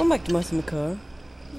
To Muscle Car.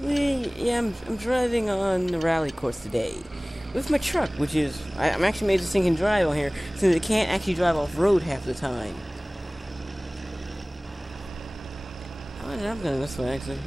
We, yeah, I'm, I'm driving on the rally course today with my truck, which is I, am actually made this thing can drive on here, so it can't actually drive off road half the time. Oh, I'm going this way actually.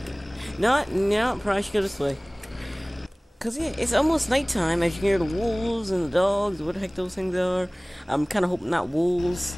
Not, no, probably should go this way. Cause yeah, it's almost nighttime. As you can hear the wolves and the dogs, what the heck those things are. I'm kind of hoping not wolves.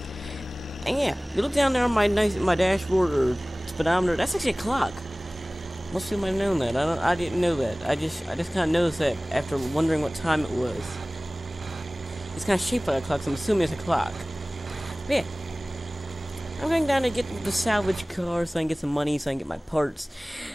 And yeah, you look down there on my nice my dashboard or speedometer. That's actually a clock. Most people might have known that. I don't. I didn't know that. I just I just kind of noticed that after wondering what time it was. It's kind of shaped like a clock, so I'm assuming it's a clock. But yeah. I'm going down to get the salvage car so I can get some money so I can get my parts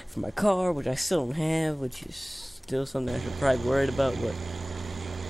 for my car, which I still don't have, which is still something I should probably be worried about. But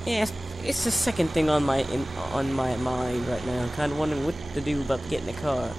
yeah, it's, it's the second thing on my in, on my mind right now. I'm kind of wondering what to do about getting a car.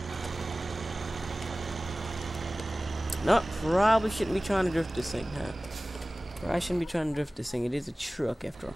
No, probably shouldn't be trying to drift this thing, huh? Probably shouldn't be trying to drift this thing. It is a truck, after all.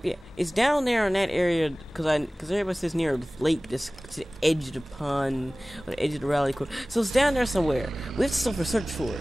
But yeah, it's down there in that area, because I, because everybody says near a lake, just to the edge of the pond, or the edge of the rally course. So it's down there somewhere. We have to still search for it.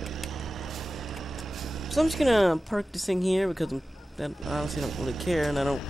So I'm just gonna park this thing here, because I'm, I honestly don't really care, and I don't,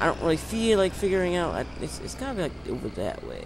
I don't really feel like figuring out, I, it's, it's gotta be like over that way.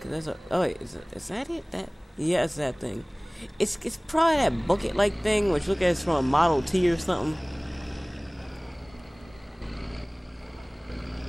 Cause that's a, oh wait, is, is that it? That, yeah, it's that thing. It's it's probably that bucket like thing, which look at it's from a Model T or something.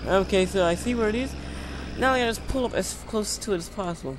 Okay, so I see where it is. Now I gotta just pull up as close to it as possible.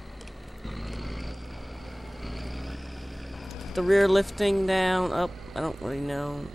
The rear lifting down, up. I don't really know.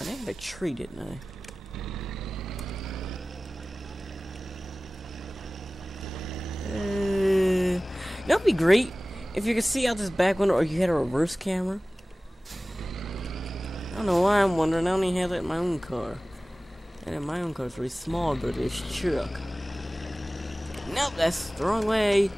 I think I tree, didn't I? Uh, that'd be great if you could see out this back window or you had a reverse camera. I don't know why I'm wondering. I only have that in my own car. And in my own car, it's really small, but it's truck. Nope, that's the wrong way.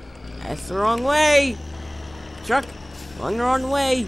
That's the wrong way. Truck, going the wrong way.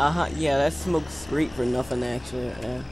Uh-huh, yeah, that smoke's great for nothing, actually, now.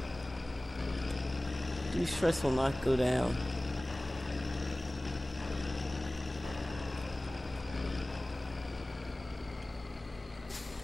Do stress will not go down.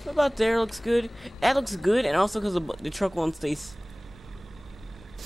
What about there looks good? That looks good, and also because the, the, truck wants to...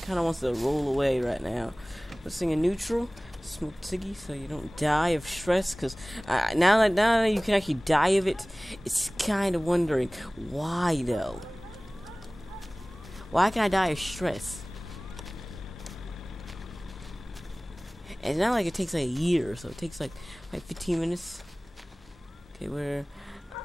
Kind of wants to roll away right now. Let's sing a neutral smoke ciggy so you don't die of stress because uh, now that now that you can actually die of it it's kind of wondering why though why can I die of stress and it's not like it takes like a year so it takes like like 15 minutes okay where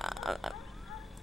uh,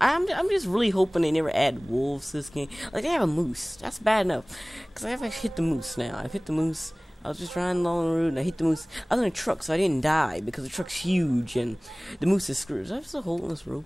I'm, I'm just really hoping they never add wolves to this game. Like, they have a moose. That's bad enough. Because I've hit the moose now. I've hit the moose. I was just riding along the road and I hit the moose. I was in a truck, so I didn't die because the truck's huge and the moose is screwed. Is I still holding this rope?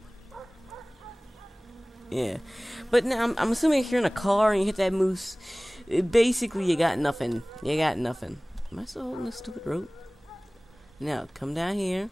Yeah. But now I'm, I'm assuming if you're in a car and you hit that moose, basically you got nothing. You got nothing. Am I still holding this stupid rope? Now, come down here.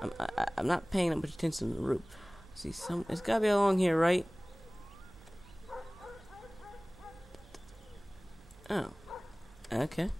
I'm, I, am not paying that much attention to the rope. See, some it's gotta be along here, right? Oh. Okay.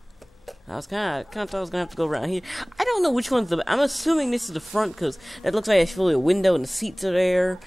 I was kind of, kind of thought I was gonna have to go around here. I don't know which one's the. I'm assuming this is the front because it looks like really a window and the seats are there.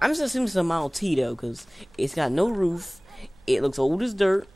I'm just assuming it's a Model T though because it's got no roof. It looks old as dirt,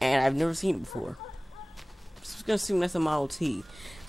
and I've never seen it before. I'm just gonna assume that's a Model T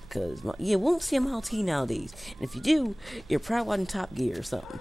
because you won't see a Model T nowadays. And if you do, you're probably watching Top Gear or something.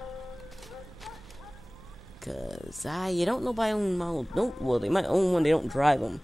Cause I, you don't know by own model. Don't well, they might own one. They don't drive them.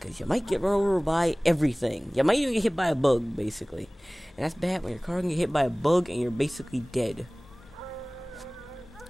Cause you might get run over by everything. You might even get hit by a bug, basically. And that's bad when your car can get hit by a bug and you're basically dead.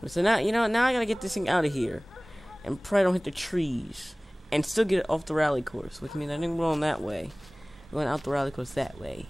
So now, you know, now I gotta get this thing out of here, and probably don't hit the trees, and still get it off the rally course, which means I didn't go on that way. I went out the rally course that way.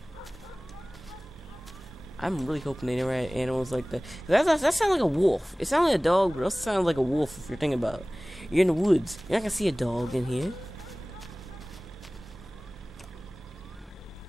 I'm really hoping they never had animals like that. That, that, that sounds like a wolf. It sounds like a dog, but it also sounds like a wolf if you're thinking about it. You're in the woods. You're not going to see a dog in here.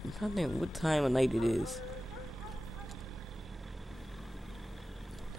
I'm trying to think what time of night it is.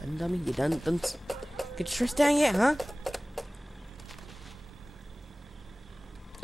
Done, dummy? You done, done get stressed down yet, huh?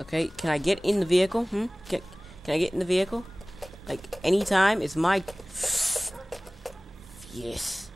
Okay, can I get in the vehicle? Hmm? Can, can I get in the vehicle? Like, anytime? It's my... Yes.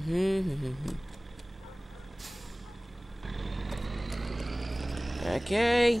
Mm-hmm. okay.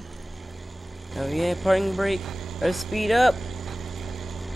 Oh yeah, parting brake. Let's speed up.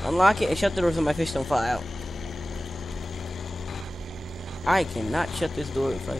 Unlock it and shut the door so my fish don't fly out. I cannot shut this door if I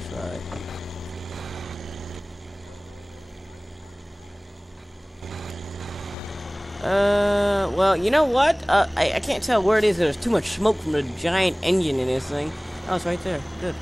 Uh, well, you know what? Uh, I, I can't tell where it is. There's too much smoke from the giant engine in this thing. Oh, it's right there. Good.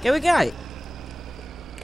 Okay, we got it.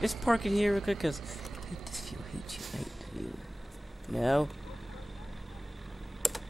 Let's park it here real quick, because I hate this view, hate you, hate view. No.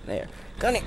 There. Gun it.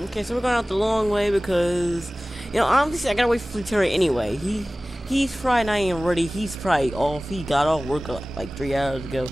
Okay, so we're going out the long way because, you know, obviously I gotta wait for Terry anyway. He He's probably not even ready. He's probably off. He got off work like three hours ago.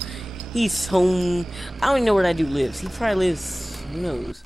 He's home. I don't even know where that dude lives. He probably lives. Who knows?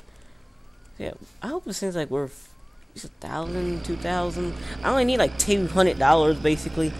Yeah, I hope this thing's like worth a thousand, two thousand. I only need like two hundred dollars basically.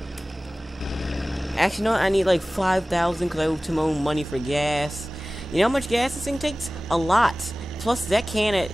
Actually, no, I need like five thousand because I owe Timon money for gas. You know how much gas this thing takes? A lot. Plus that can at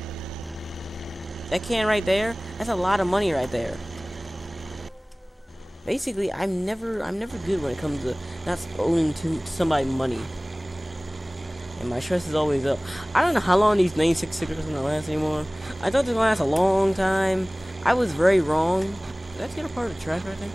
that can right there. That's a lot of money right there basically I'm never I'm never good when it comes to not owing to somebody money. And my stress is always up. I don't know how long these 96 stickers are gonna last anymore. I thought this would last a long time. I was very wrong. Let's get a part of the track right there.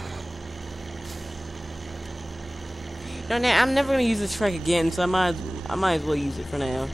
No, now I'm never gonna use this track again, so I might I might as well use it for now.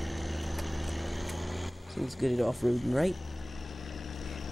Seems good at off-roading, right?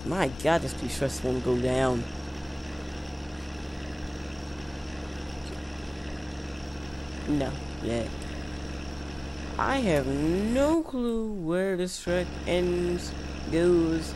My God, this too stressful to go down. No, yet. I have no clue where this track ends, goes.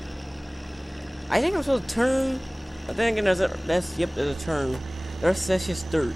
I think I'm supposed to turn. I think there's a, that's, yep, there's a turn. There's, that's just dirt.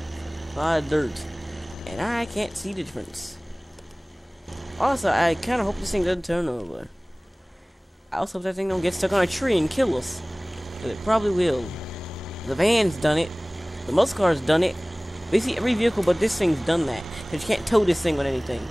A lot of dirt. And I can't see the difference. Also, I kind of hope this thing doesn't turn over. I also hope that thing don't get stuck on a tree and kill us. It probably will. The van's done it. The muscle car's done it. Basically every vehicle but this thing's done that. Because you can't tow this thing with anything.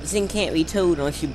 This thing can't be towed unless you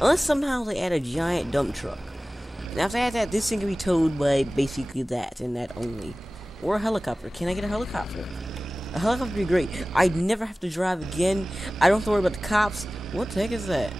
unless somehow they add a giant dump truck. Now, if And after that, this thing can be towed by basically that and that only. Or a helicopter. Can I get a helicopter? A helicopter would be great. I'd never have to drive again. I don't have to worry about the cops. What the heck is that?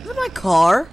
Is that my car?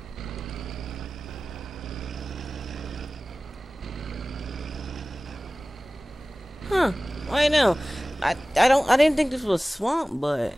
Huh. I know. I I don't I didn't think this was a swamp, but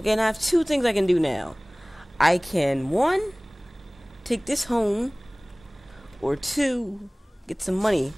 Okay, I have two things I can do now. I can one take this home or two get some money.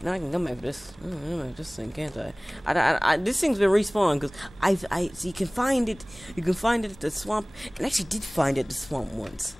Now I can come for this. Mm, I don't know this thing, can't I? I, I, I this thing's been respawned because I've I so you can find it. You can find it at the swamp, and I actually did find it at the swamp once.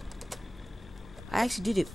I actually did it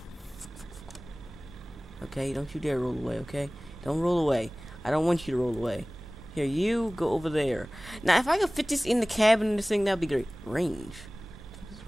Okay, don't you dare roll away, okay? Don't roll away. I don't want you to roll away. Here, you go over there. Now, if I could fit this in the cabin and this thing, that'd be great. Range.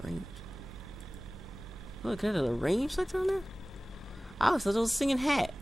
range? Look, at the range lights on there? I always thought it was a singing hat.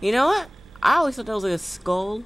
You know what? I always thought that was like a skull.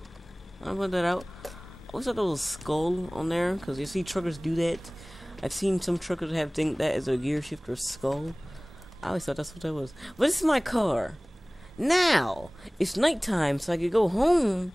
I'll put that out. I always thought there was a skull on there, because you see truckers do that. I've seen some truckers have think that as a gear shifter skull. I always thought that's what that was. But this is my car. Now, it's nighttime, so I could go home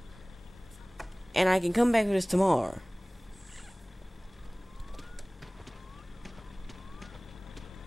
and I can come back with this tomorrow.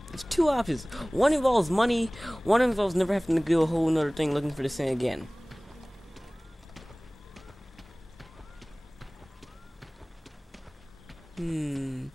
There's two options. One involves money, one involves never having to do a whole other thing looking for this thing again. Hmm.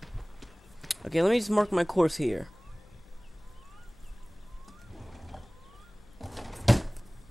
Okay, let me just mark my course here.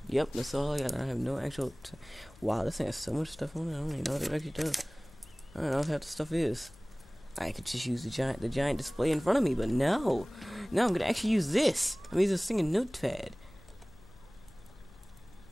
Yep, that's all I got. I have no actual. wow, this thing has so much stuff on it. I don't even know what it actually does. I don't know what the stuff is. I could just use the giant the giant display in front of me, but no, no, I'm gonna actually use this. I'm using a singing notepad.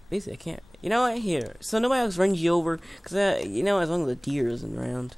Basically, I can't. You know what? Here, so nobody else runs you over, cause you know, as long as the deer isn't around.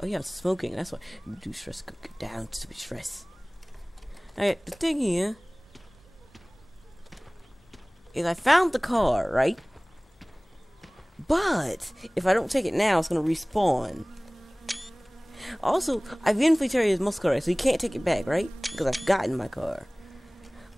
Oh yeah, I'm smoking. That's why. Do stress. Go down. to Stupid stress. Alright, the thing here is I found the car, right? But if I don't take it now, it's gonna respawn. Also, I've inventory his muscle car, so you can't take it back, right? Because I've gotten my car.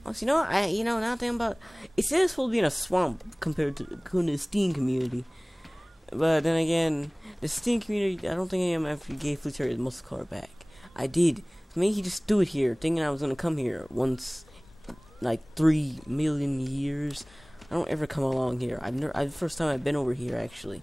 Also, you know, I you know now thinking about it says it's supposed to be in a swamp compared to, to the Steam community. But then again, the Steam community, I don't think I am after gave Fleetarius his muscle car back. I did. Maybe he just threw it here, thinking I was gonna come here once, like three million years. I don't ever come along here. I've never. I, the first time I've been over here actually.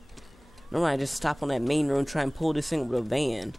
Normally I just stop on that main road and try and pull this thing with a van. And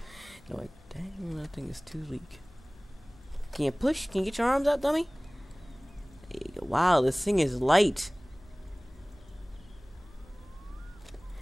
I'm like, dang, that thing is too weak. Can you push? Can you get your arms out, dummy? There you go. wow, this thing is light.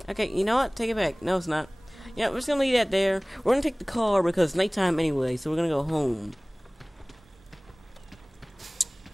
Okay, you know what? Take it back. No, it's not. Yeah, we're just gonna leave that there. We're gonna take the car because it's nighttime anyway, so we're gonna go home.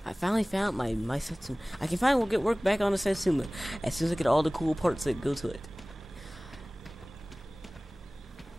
I finally found my my Satsuma. I can finally get work back on the Satsuma as soon as I get all the cool parts that go to it.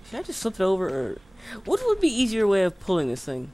Should I just flip it over, or what would be easier way of pulling this thing?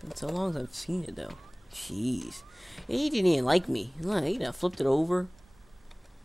Been so long as I've seen it though. Jeez, he didn't even like me. Look, he done flipped it over.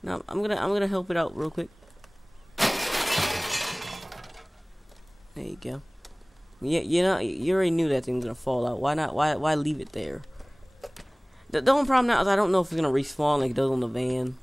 No, I'm gonna I'm gonna help it out real quick. There you go. Yeah, you know you already knew that thing's gonna fall out. Why not? Why why leave it there? The, the only problem now is I don't know if it's gonna respawn like it does on the van.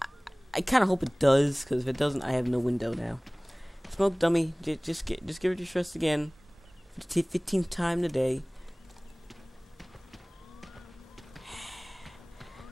I, I kind of hope it does, because if it doesn't, I have no window now. Smoke dummy, just, just get just give it your trust again. The fifteenth time today.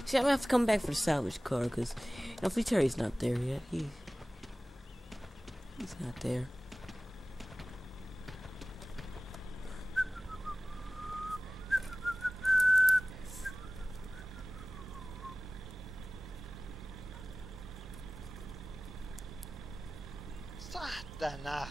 See, I'm gonna have to come back for the salvage car because you know, Fleetarius's not there yet. He he's not there. Satana!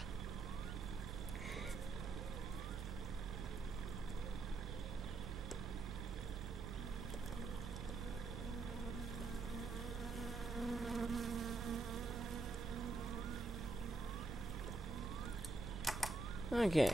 Okay.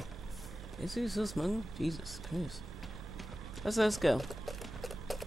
Is he so smug? Jesus Christ. Let's let's go.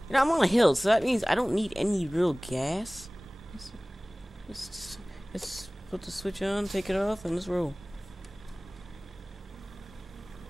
You know, I'm on a hill, so that means I don't need any real gas. Let's, let's, let's put the switch on, take it off, and let's roll.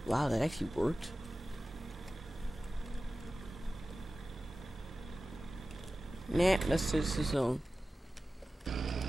Wow, that actually worked. Nah, let's just this on.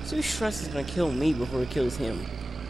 So stress is gonna kill me before it kills him.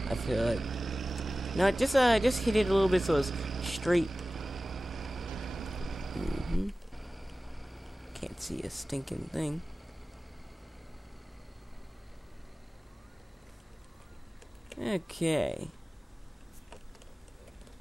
I feel like. No, just uh, just hit it a little bit so it's straight. Mm hmm Can't see a stinking thing. Okay.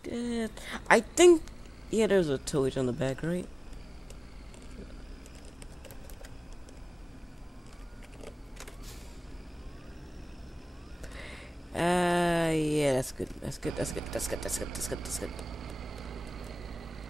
Good. I think, yeah, there's a towage on the back, right? Uh, yeah, that's good. That's good. That's good. That's good. That's good. That's good. That's good.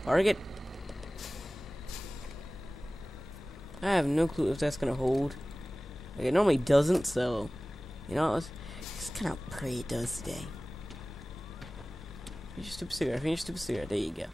Target. I have no clue if that's gonna hold. Like, it normally doesn't, so you know, just kind of pray it does today. Finish your stupid cigarette. Finish your stupid cigarette. There you go.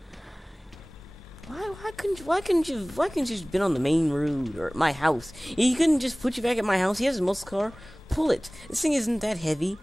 Why? Why couldn't? You, why couldn't you? Why couldn't you just been on the main road or my house? You couldn't just put you back at my house. He has a muscle car. Pull it. This thing isn't that heavy.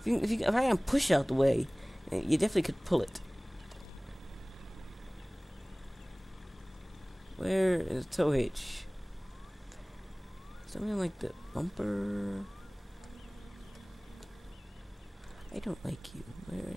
If, you, if, you, if I can push out the way, eh, you definitely could pull it. Where is the tow hitch? Something like the bumper. I don't like you. Where?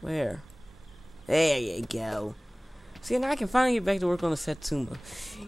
Where? There you go. See, now I can finally get back to work on the Satsuma.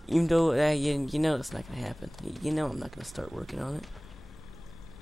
Even though, uh, you, you know it's not to happen. You know I'm not going to start working on it.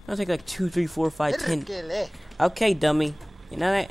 It'll take like two, three, four, five, ten. Okay, dummy. You know that?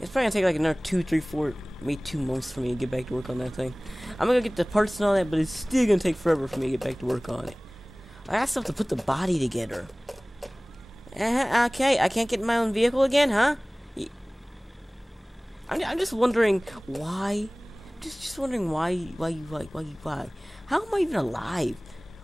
It's probably gonna take like another two, three, four, maybe two months for me to get back to work on that thing. I'm gonna get the parts and all that, but it's still gonna take forever for me to get back to work on it. I got stuff to put the body together. Uh, okay, I can't get my own vehicle again, huh? I'm, I'm just wondering why. Just, just wondering why, why you, why, why, why? How am I even alive?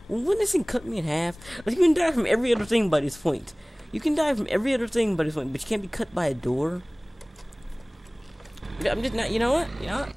Wouldn't this thing cut me in half? Like, you can die from every other thing by this point. You can die from every other thing by this point, but you can't be cut by a door. I'm just not. You know what? You know what?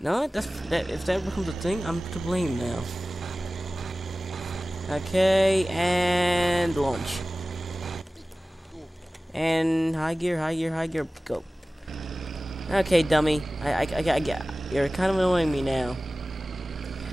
No, that's that. If that becomes a thing, I'm to blame now. Okay, and launch. And high gear, high gear, high gear, go. Okay, dummy. I, I, I, I. You're kind of annoying me now.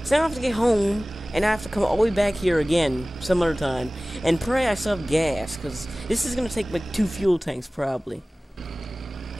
So now I have to get home, and I have to come all the way back here again some other time, and pray I still have gas, because this is gonna take like two fuel tanks probably.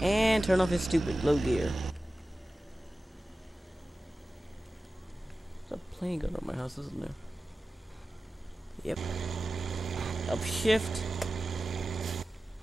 And turn off his stupid low gear. There's a plane going over my house, isn't there? Yep. Up shift.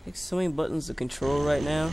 Like so many buttons to control right now.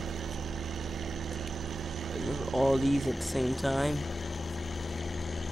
All these at the same time.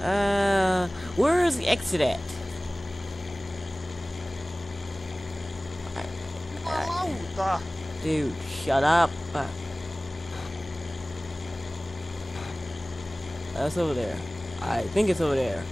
Uh, where is the exit at? Dude, shut up. That's over there. I think it's over there.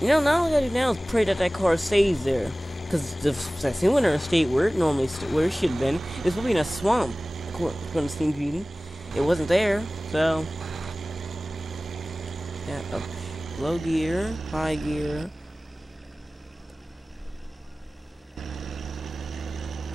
You know, now all I gotta do now is pray that that car stays there. Because the Winter State where it normally where it should have been is probably in a swamp, according to Steam Greeting. It wasn't there, so... Yeah, up, low gear, high gear.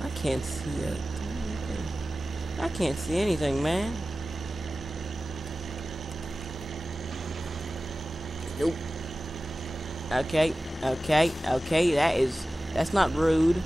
I can't see it. I can't see anything, man. Nope. Okay, okay, okay, that is, that's not rude.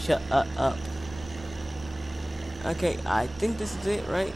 Shut up, up. Okay, I think this is it, right?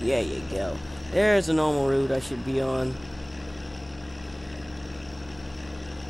Yeah, you go. There's a normal route I should be on.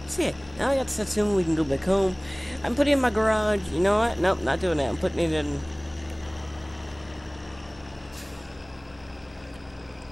See it. Now I got the Satsuma, we can go back home. I'm putting in my garage. You know what? Nope, not doing that. I'm putting it in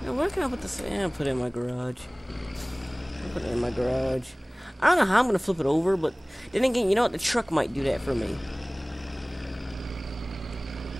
Now, where can I put this? Yeah, I'll put it in my garage. Put it in my garage. I don't know how I'm gonna flip it over, but then again, you know what? The truck might do that for me.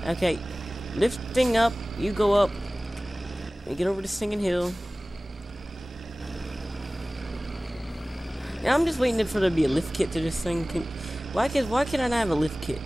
Okay, lifting up. You go up. And get over to Singing Hill. Now I'm just waiting for there to be a lift kit to this thing. Can, why can why can I not have a lift kit?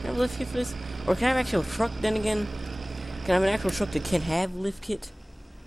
Can I have a lift kit for this? Or can I have actually a truck then again? Can I have an actual truck that can have lift kit?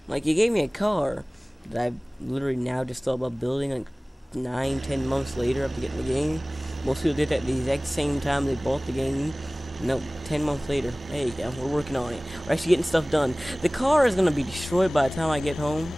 Like, you gave me a car that I literally now just thought about building like nine, ten months later after getting the game. Most people did that at the exact same time they bought the game. Nope, 10 months later. There you go, we're working on it. We're actually getting stuff done. The car is to be destroyed by the time I get home.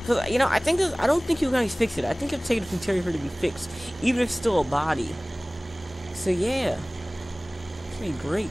Because, you know, I think I don't think you guys fix it. I think it'll take it from Terry for it to be fixed. Even if it's still a body. So, yeah. It's to be great.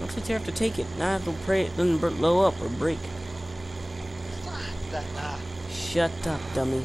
Looks like you have to take it. Now I have to pray it doesn't blow up or break. Shut up, dummy.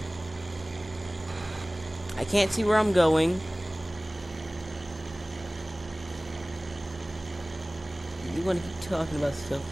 I can't see where I'm going. You want to keep talking about stuff?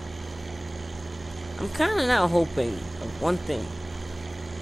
I'm kind of now hoping of one thing.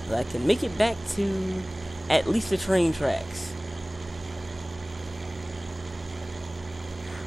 That I can make it back to at least the train tracks.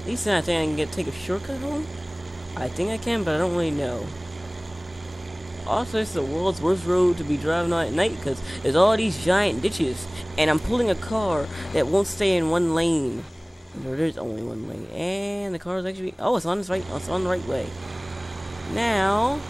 At least then I think I can get take a shortcut home. I think I can, but I don't really know. Also, it's the world's worst road to be driving on at night because there's all these giant ditches, and I'm pulling a car that won't stay in one lane. there's only one lane, and the car is actually oh, it's on its right, it's on the right way. Now,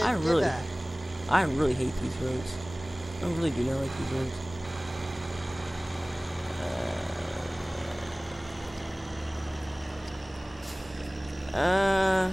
I really, I really hate these roads. I really do not like these roads. Uh,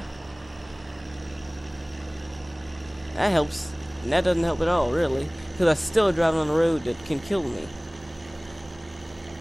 that helps. And that doesn't help at all, really. Because I'm still driving on a road that can kill me.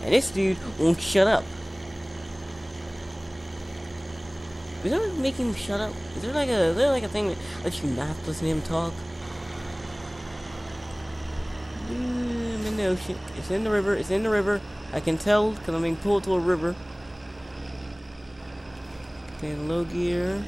And this dude won't shut up. Is there making him shut up? Is there like a is there like a thing that lets you not listen to him talk? I'm in the ocean. It's in the river. It's in the river. I can tell because I'm being pulled to a river. Low gear.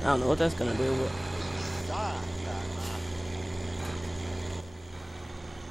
I don't know what that's gonna do, but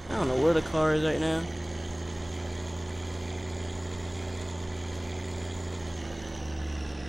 I don't know where the car is right now.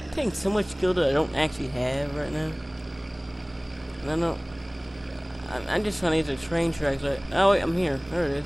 i taking so much skill that I don't actually have right now. And I don't. I'm, I'm just trying to get the train tracks. Oh wait, I'm here. There it is.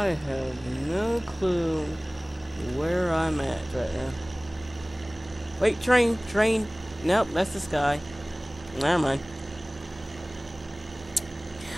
I have no clue where I'm at right now. Wait, train, train. Nope, that's the sky. Never mind.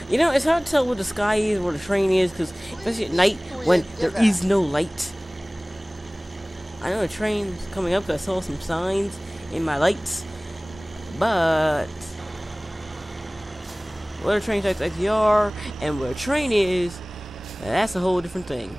You know, it's hard to tell where the sky is, where the train is, because especially at night when there is no light. I know a train's coming up, because I saw some signs in my lights, but where the train tracks actually are and where a train is, that's a whole different thing.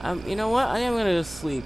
Um, you know what? I am gonna go sleep.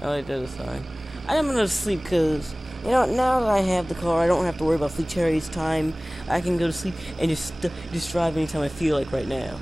I like that sign. I am gonna sleep because you know now that I have the car, I don't have to worry about Fleetari's time. I can go to sleep and just just drive anytime I feel like right now.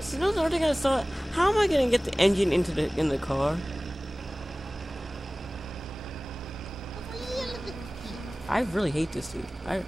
So those aren't gonna start. How am I gonna get the engine into the in the car? I really hate this dude. I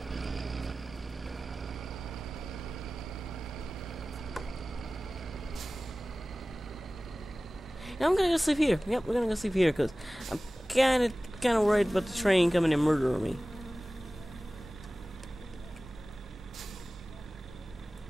Now I'm gonna go sleep here. Yep, we're gonna go sleep here because I'm kind of kind of worried about the train coming and murdering me.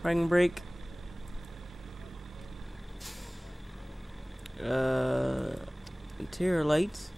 Ring break. Uh, interior lights.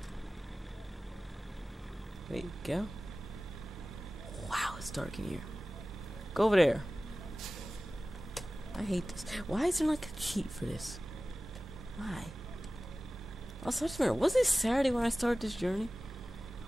Wait, go. It's dark in here. Go over there. I hate this. Why is there like a cheat for this? Why? Also, just remember, was it Saturday when I started this journey?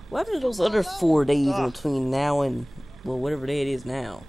What happened to those other four days in between now and, well, whatever day it is now?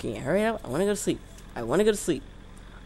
Can you hurry up. I want to go to sleep. I want to go to sleep.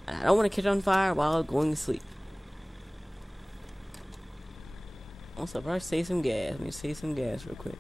And I don't want to catch on fire while going to sleep. Also, I'll probably save some gas. Let me save some gas real quick.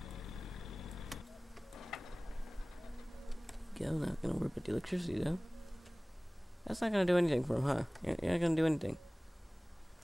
Go, not gonna work with the electricity though. That's not gonna do anything for him, huh? You're, you're not gonna do anything.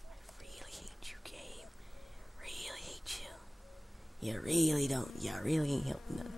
I really hate you, game. Really hate you. You really don't. You really ain't helping none.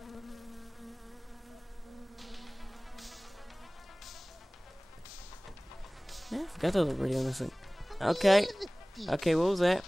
Yeah, I forgot there was a radio on this thing. Okay. Okay, what was that?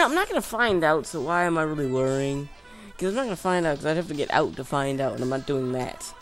Know, I'm not gonna find out, so why am I really worrying? Because I'm not gonna find out, because I'd have to get out to find out, and I'm not doing that.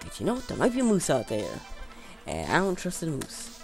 But you know what? There might be a moose out there. And I don't trust the moose.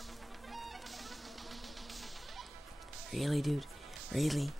Really, dude? Really?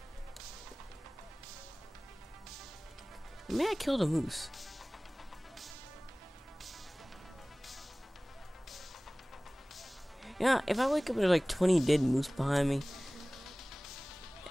Maybe I killed a moose. Yeah, if I wake up and there's like 20 dead moose behind me.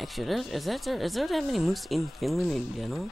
Actually, is that there, is there that many moose in Finland in general?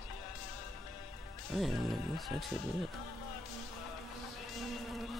I don't know moose actually do it.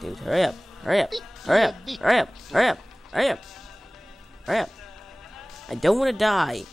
Dude, hurry up, hurry up, hurry up, hurry up, hurry up, hurry up, hurry up. I don't want to die.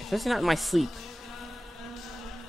Especially not in my sleep.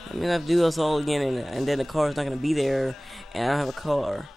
I mean, I have to do this all again, and, and then the car's not going to be there, and I don't have a car.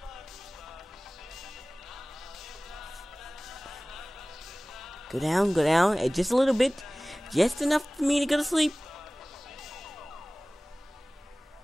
Go down, go down, eh, just a little bit. Just enough for me to go to sleep.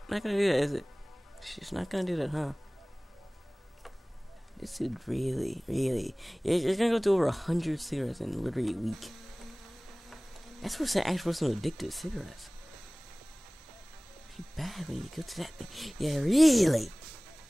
Not gonna do that, is it? She's not gonna do that, huh? This dude really, really. You're, gonna go through over a hundred cigarettes in literally a week. That's what's an actual person addicted to cigarettes. Pretty bad when you go to that thing. Yeah, really.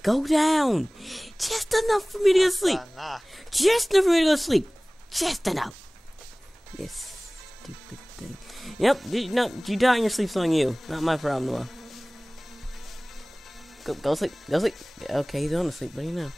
Go down. Just enough for me to go to sleep. Just enough for me to go to sleep. Just enough. Yes, stupid. Yep, you, no, you die in your sleep's on you. Not my problem, Noah. Go, go sleep, go sleep. Okay, he's on to sleep, but you know.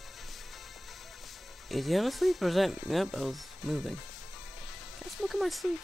Is he on to sleep, or is that... Yep, I was moving. Guys, look at my sleep.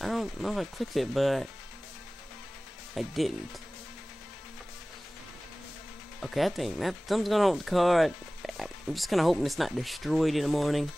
I don't know if I clicked it, but... I didn't. Okay, I think that something's going on with the car. I'm just kind of hoping it's not destroyed in the morning.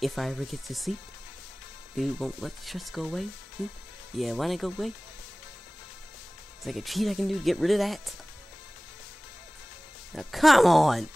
If I ever get to sleep. Dude won't let the stress go away. Hmm? Yeah, wanna go away? It's like a cheat I can do to get rid of that. Now come on!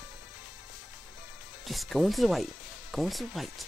Just go into the white. Go into the white.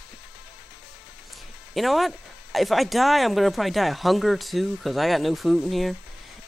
You know what? If I die, I'm gonna probably die of hunger too, because I got no food in here.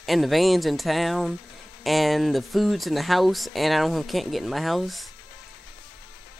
And the van's in town. and the food's in the house, and I don't can't get in my house.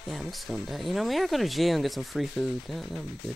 Yeah, I'm just gonna die. You know, maybe I go to jail and get some free food. That would be good.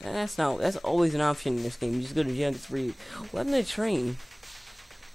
That's not. That's always an option in this game. You just go to jail and get free. What happened to the train?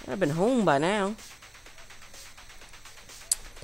I'd have been home by now.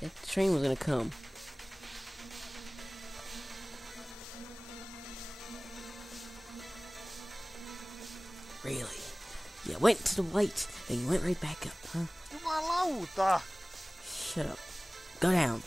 That train was gonna come. Really? You went to the white, then you went right back up, huh? Jumalauta! Shut up. Go down.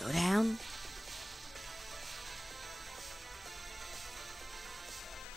Go down.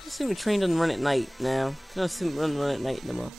Just assume the train doesn't run at night now. Don't assume it doesn't run at night no more.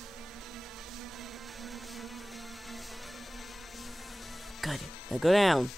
Got it. Now go down.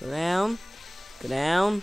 Go down. Go down.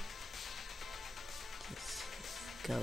Just go.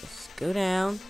Just go down.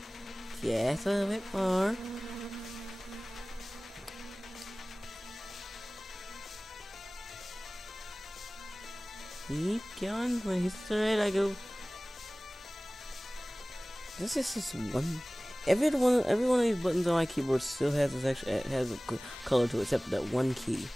Just a little bit more. Keep going. When he's straight, uh, I go. This is just one. Every one, every one of these buttons on my keyboard still has this it has a color to it, except that one key.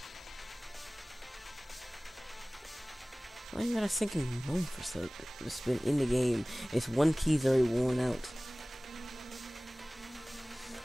Why you gotta sink in moan for so? It's been in the game. It's one key's already worn out.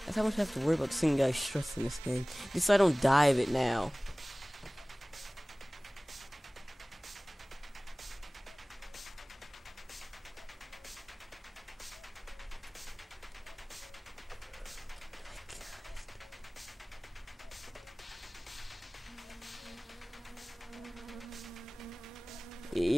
That's how much I have to worry about seeing guys stress in this game. Just so I don't die of it now.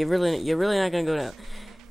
You're really, you're really not gonna go down.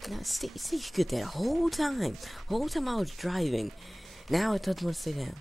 Now, stay, stay good that whole time. Whole time I was driving. Now it doesn't want to stay down.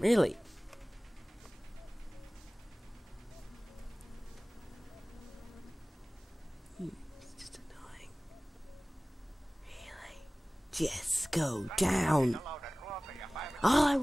Really? Hmm, It's just annoying. Really? Just go down.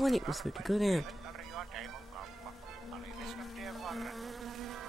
Was eh? for it to go down. Tarjoaa Teimon kauppa. Aliniskat tien varrella.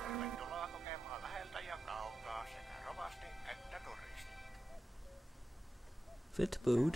Tervetuloa kokemaan läheltä ja kaukaa sekä rovasti että turisti. Fit food.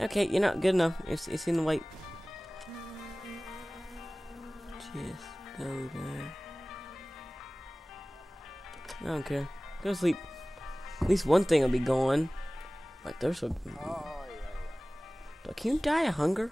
Okay, you're not good enough. It's it's in the way. Just go there. I don't care. Go sleep. At least one thing will be gone. Like there's a. Oh, but can you die of hunger?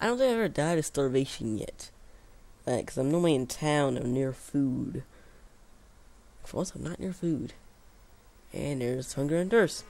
I don't think I've ever died of starvation yet. Like, cause I'm normally in town or near food. For once, I'm not near food. And there's hunger and thirst.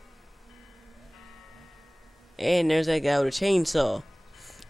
And there's that guy with a chainsaw.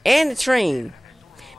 And the train.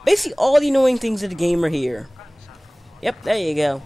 Basically, all the annoying things of the game are here. Yep, there you go.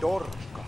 Dorka.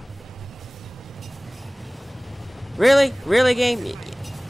Really? Really, game?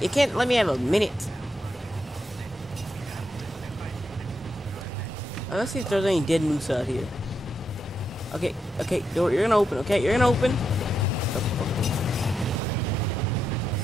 You can't let me have a minute. Let's see if there's any dead moose out here. Okay, okay, door, you're gonna open, okay? You're gonna open.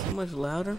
So much louder.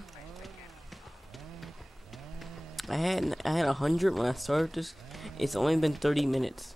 I had I had a hundred when I started this. It's only been 30 minutes.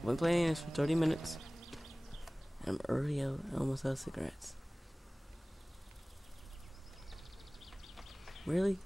I've been playing this for 30 minutes. I'm already out, almost out of cigarettes. Really?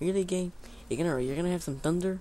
Really, game? You're gonna you're gonna have some thunder?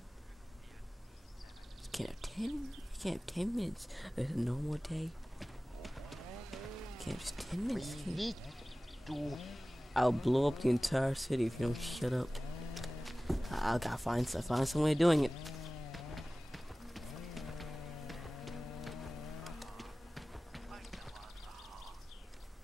You can't have ten. You can't have ten minutes. It's a normal day. You can't have just ten minutes. I'll blow up the entire city if you don't shut up. I, I gotta find I find some way of doing it.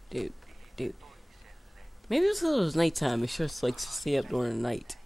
Dude, dude. Maybe it's because it was nighttime. It just likes to stay up during the night.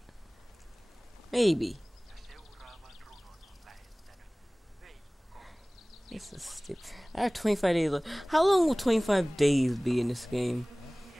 Maybe. This is stupid. I have 25 days left. How long will 25 days be in this game?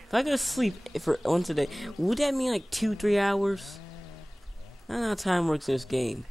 If I go to sleep for once a day, would that mean like two, three hours? I don't know how time works in this game.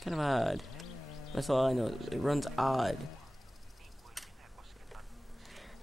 Kind of odd. That's all I know. It runs odd.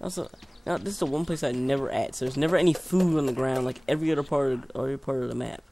Also, now this is the one place I never at. So there's never any food on the ground like every other part of every part of the map.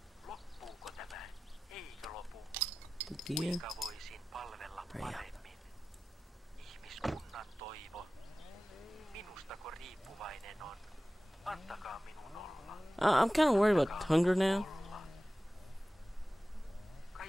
Uh, I'm kind of worried about hunger now. I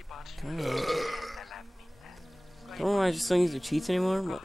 don't know why I just don't use the cheats anymore. But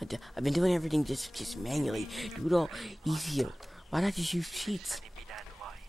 I've been doing everything just just manually. Do it all easier. Why not just use cheats?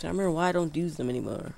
I remember why I don't use them anymore.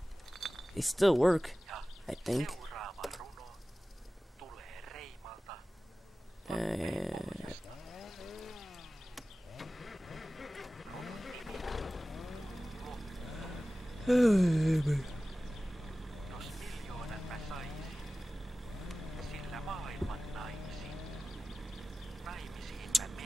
They still work, I think. Uh,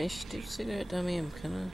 Finish the cigarette dummy. I'm kind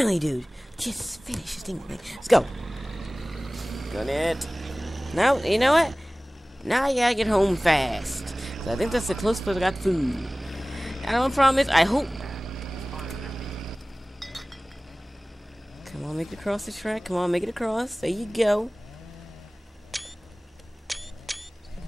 Finally, dude! Just finish this thing. Let's go! Got it. Now, you know what? Now I gotta get home fast. 'Cause I think that's the closest place I got food. The problem promise. I hope. Come on, make it across the track. Come on, make it across. There you go.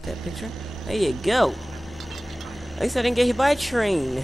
That picture. There you go. At least I didn't get hit by a train.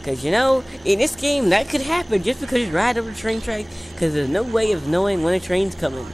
Because, you know, in this game, that could happen just because you ride over the train track. Because there's no way of knowing when a train's coming.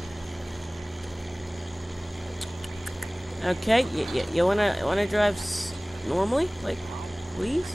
Okay, you, you, you wanna wanna drive normally, like, please?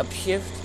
Upshift.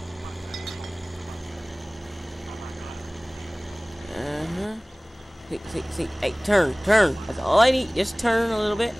Uh huh. See, see, see. Hey, turn, turn. That's all I need. Just turn a little bit.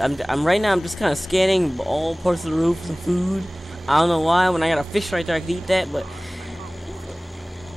I'm, I'm right now. I'm just kind of scanning all parts of the roof for some food. I don't know why. When I got a fish right there, I could eat that. But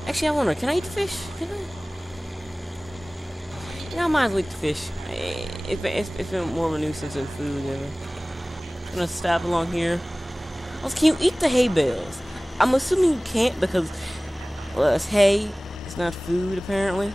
actually, I wonder, can I eat fish? Can I? Know, I might as well eat the fish. It's, it's, it's been more of a nuisance than food ever. Gonna stab along here. Also, can you eat the hay bales? I'm assuming you can't because, well, it's hay. It's not food, apparently.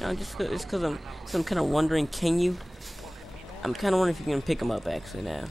No, just just because I'm, I'm kind of wondering, can you? I'm kind of wondering if you can pick them up actually now.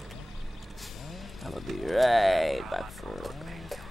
I'm gonna be right back for.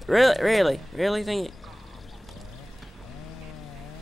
Really, really, really think?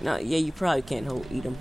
No, yeah, you probably can't hold, eat them.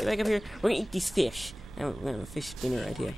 Get back up here. We're gonna eat these fish. And we're gonna have a fish dinner right here.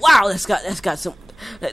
Wow, that's got that's got some.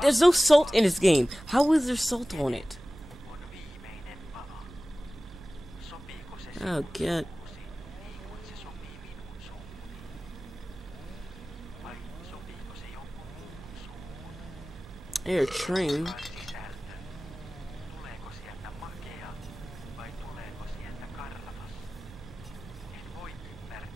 There's no salt in this game. How is there salt on it? Oh god. uusi, niin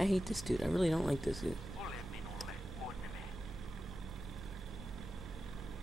I hate this dude. I really don't like this dude. Ole minulle onnea.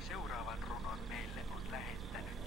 Seuraavan runon meille on lähettänyt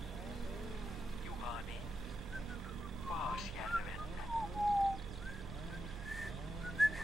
Juhani Paasjärveltä.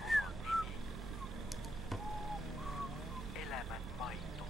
Runon nimi. Elämän maito.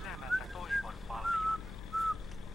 Elämältä toivon paljon.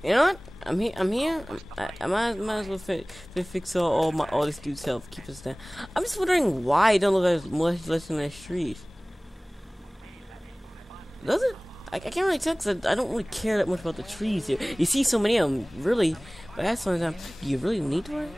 You know what? I'm here. I'm here. I, I might, might as well fi- fi- fix all, all my all this dude's health. Keep us down. I'm just wondering why it don't look as much less than the trees. Does it? I, I can't really tell 'cause I, I don't really care that much about the trees here. You see so many of them, really. But that's one time. Do you really need to worry?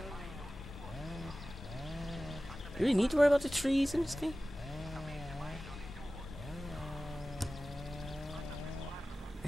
You really need to worry about the trees in this game?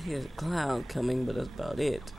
see a cloud coming, but that's about it.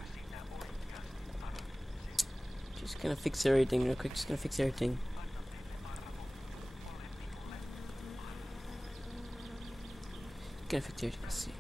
Just gonna fix everything real quick. Just gonna fix everything. Gonna fix everything. Let's see.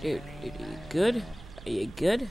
Dude, dude, are you good? Are you good?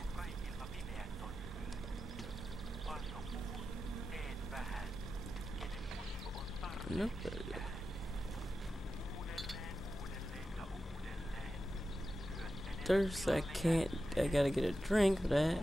Thirst, I can't. I gotta get a drink for that.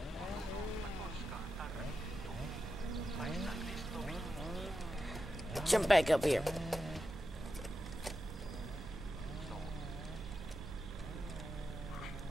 Jump back up here.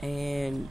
And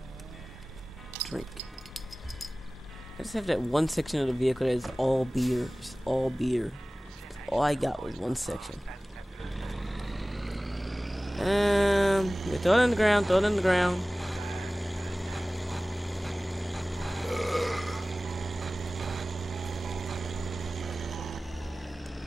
drink. I just have that one section of the vehicle that is all beer. Just all beer. All I got was one section. Um, yeah, throw it on the ground, throw it on the ground.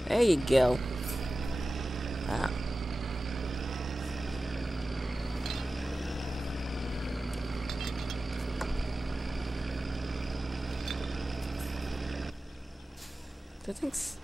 There you go. Ah. The thing's...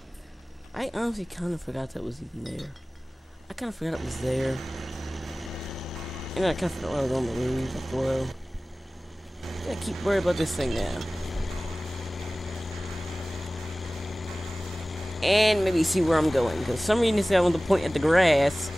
I honestly kind of forgot that was even there. I kind of forgot it was there. And I kind of forgot what I was on the a while. I keep worrying about this thing now. And maybe see where I'm going. Because some reason I want to point at the grass.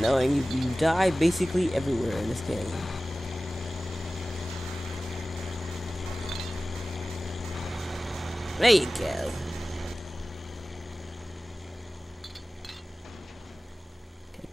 Knowing you, you die basically everywhere in this game. There you go.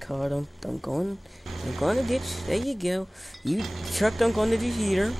Car, don't don't go in, don't go in the ditch. There you go. You truck, don't go in the ditch either.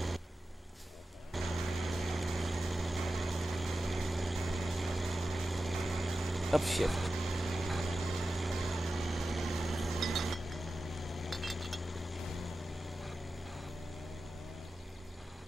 Upshift. Oh,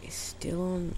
it's still on.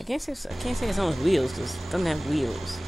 I can't say I can't say it's on wheels because it doesn't have wheels.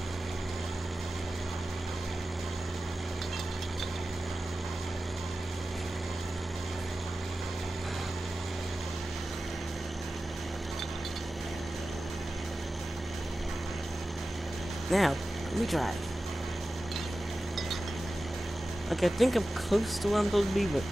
Now, drive. Okay, I think I'm close to where I'm supposed to be, but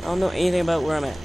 I don't know anything about where I'm at.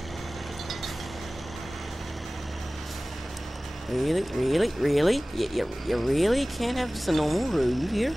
Really, really, really? You, you, you really can't have just a normal road here?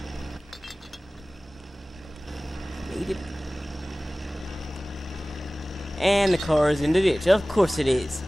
And the car is in the ditch. Of course it is.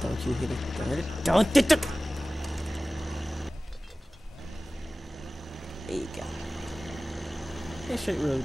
Don't you hit it. Don't hit it. Don't hit it. There you go. Yeah, road.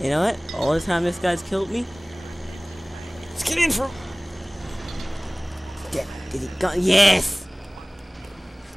You know what? All the time this guy's killed me. Let's get in for. Did he go? Yes!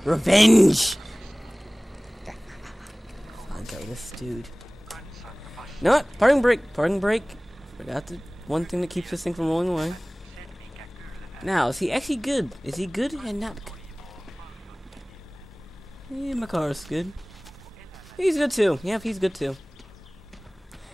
Revenge! Okay, this dude. Know what? Parking brake. Parking brake. Forgot the one thing that keeps this thing from rolling away. Now, is he actually good? Is he good and not? Yeah, my car is good. He's good too. Yep, he's good too.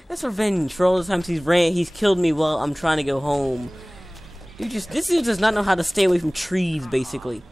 That's revenge for all the times he's ran. He's killed me while I'm trying to go home. Dude, just this dude does not know how to stay away from trees, basically.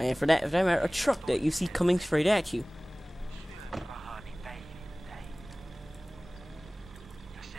And for that, for that matter, a truck that you see coming straight at you.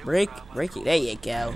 Break, break it. There you go.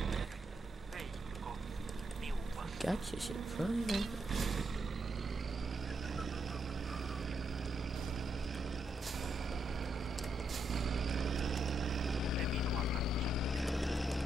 Gotcha, shit. Fine.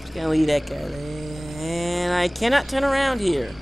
Just gonna leave that guy there. And I cannot turn around here.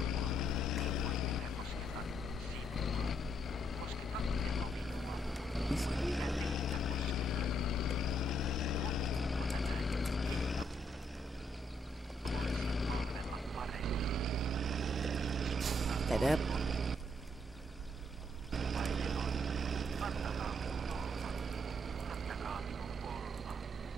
Head up.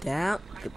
Down. Go.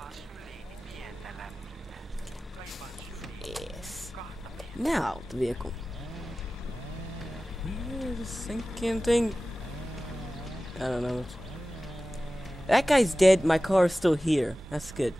Yes. Now, the vehicle. The sinking thing. I don't know. That guy's dead. My car is still here. That's good.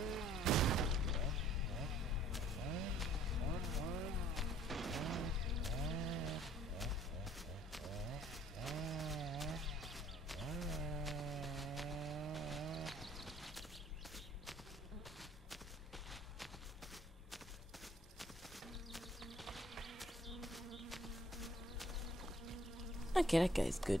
Okay, that guy's good.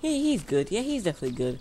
He, he's good. Yeah, he's definitely good.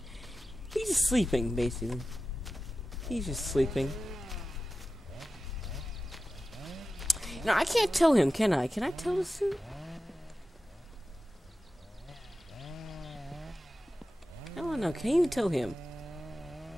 He's just sleeping, basically. He's just sleeping. No, I can't tell him, can I? Can I tell the suit? I don't know. Can you tell him?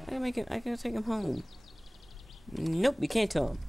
I can make it. I can take him home. Nope, you can't tell him.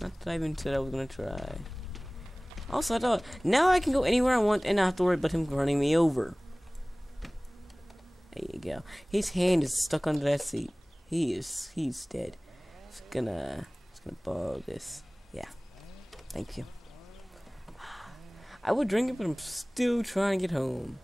Not that I even said I was gonna try. Also, I thought, now I can go anywhere I want and not have to worry about him running me over. There you go. His hand is stuck under that seat. He is, he's dead. It's gonna, it's gonna borrow this. Yeah. Thank you. I would drink it, but I'm still trying to get home.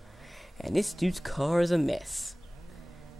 And this dude's car is a mess.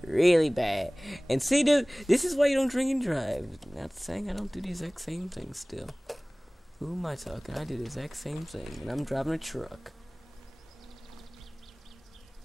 Really bad. And see, dude, this is why you don't drink and drive. Not saying I don't do the exact same thing still. Who am I talking? I do the exact same thing, and I'm driving a truck.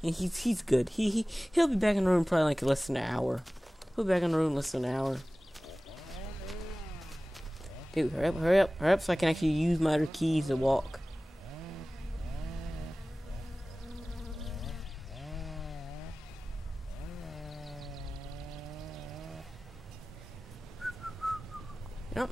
And he's he's good. He he he'll be back in the room probably like less than an hour. He'll be back in the room less than an hour. Dude, hurry up, hurry up, hurry up, so I can actually use my keys to walk.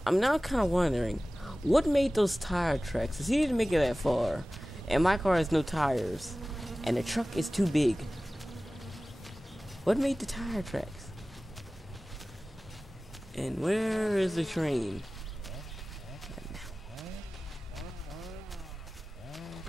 I'm now kind of wondering what made those tire tracks? Cause he didn't make it that far. And my car has no tires. And the truck is too big. What made the tire tracks? And where is the train?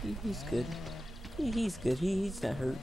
He, he's good. He, he's good. He, he's not hurt.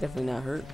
Definitely not hurt.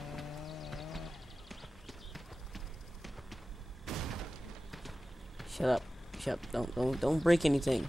Shut up. Shut up. Don't don't don't break anything.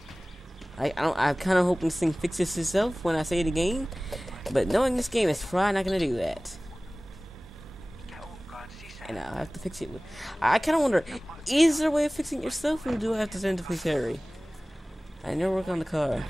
I I don't I'm kinda hoping this thing fixes itself when I say the game. But knowing this game is probably not gonna do that. And I have to fix it with I kinda wonder, is there a way of fixing it yourself or do I have to send it to Harry? I never work on the car.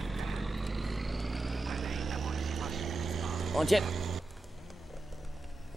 On jet.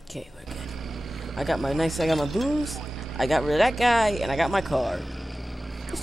Okay, we're good. I got my nice I got my booze, I got rid of that guy, and I got my car.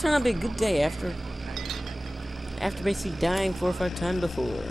This turned out to be a good day after after basically dying four or five times before.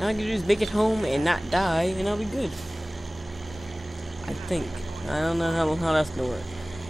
All I can do is make it home and not die, and I'll be good. I think. I don't know how, how that's gonna work.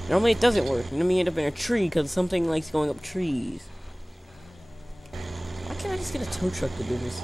Normally it doesn't work. Let me end up in a tree because something likes going up trees. Why can't I just get a tow truck to do this?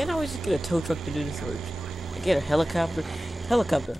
Can't always just get a tow truck to do this work? I get a helicopter. Helicopter.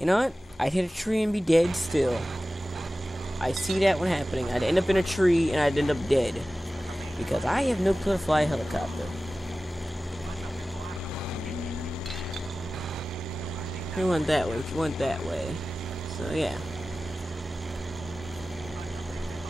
You know what? I'd hit a tree and be dead still. I see that one happening. I'd end up in a tree and I'd end up dead. Because I have no clue to fly a helicopter. You went that way, you went that way. So yeah.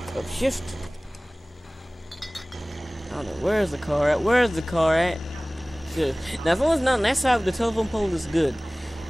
Oh, Upshift. I don't know, where's the car at? Where's the car at? Good. Now, if long was not on that side the telephone pole, it's good.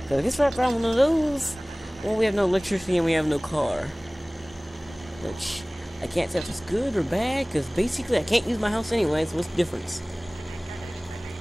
Because if it's right around one of those, well, we have no electricity and we have no car. Which, I can't say if it's good or bad, because basically I can't use my house anyway, so what's the difference?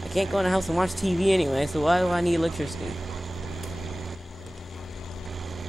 I can't go in the house and watch TV anyway, so why do I need electricity?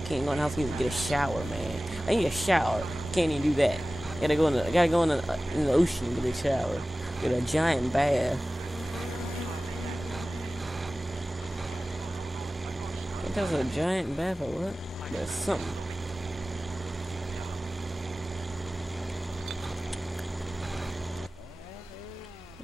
Can't go in the house and get a shower, man. I need a shower. Can't even do that. I gotta go in the, I gotta go in the, uh, in the ocean and get a shower. Get a giant bath. It's a giant bath or what? There's something.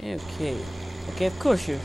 Okay. Okay, of course you.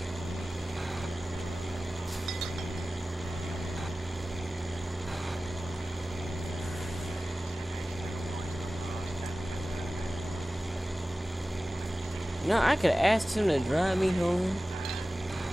No, I could have asked him to drive me home.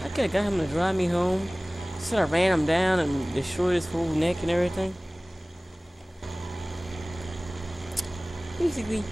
I could have got him to drive me home. Instead I ran him down and destroyed his whole neck and everything. Basically,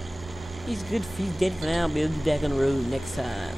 he's good. He's dead for now. But he'll be back on the road next time.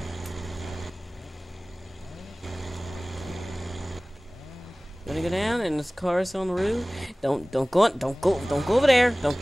Gonna go down, and this car is on the roof. Don't, don't go, don't go, don't go over there. Don't.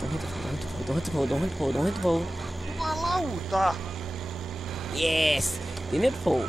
Don't hit the pole. Don't hit the pole. Don't hit the pole. Don't hit the pole. Don't hit the pole. Yes! Didn't hit the pole.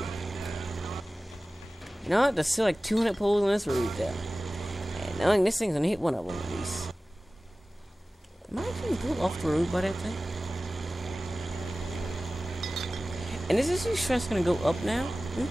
You know what? There's still like 200 poles on this road though. And knowing this thing's gonna hit one of them at least. Am I getting pulled off the road by that thing? And is this stress gonna go up now? Hmm?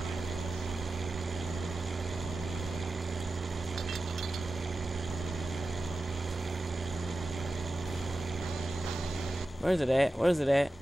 Where's it at? Where's it at?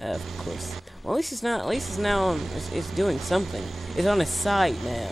Uh, of course. Well, at least it's not. At least it's now. On, it's, it's doing something. It's on its side now.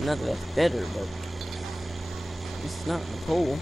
Not that that's better, but it's not in the pole.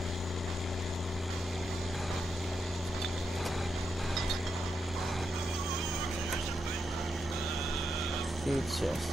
It's just.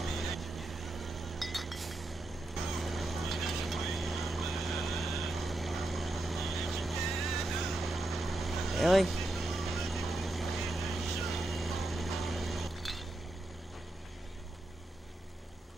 Really?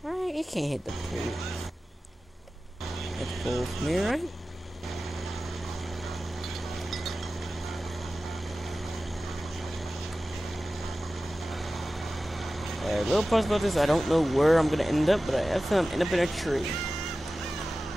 Right, you can't hit the pool. The pool from right? Uh, little parts about this, I don't know where I'm gonna end up, but I have to end up in a tree.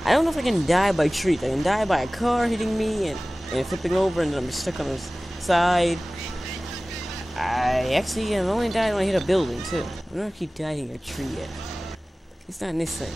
I don't know if I can die by trees. I can die by a car hitting me and, and flipping over, and then I'm stuck on the side. I actually am only died when I hit a building too. I'm gonna keep dying in a tree yet. It's not in this thing.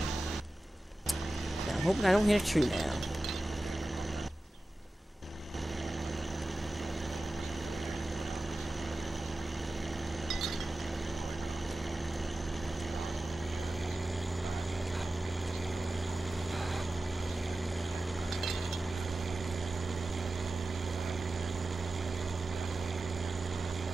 Now, I'm hoping I don't hit a tree now.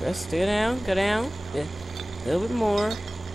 Just stay down, go down. Yeah, a little bit more.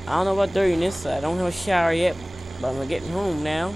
I don't know about dirtiness. I don't have a shower yet, but I'm getting home now.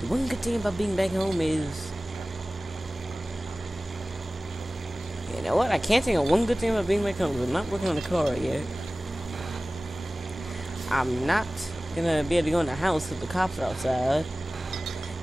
The one good thing about being back home is, you know what? I can't think of one good thing about being back home. I'm not working on the car yet. I'm not gonna be able to go in the house if the cops are outside.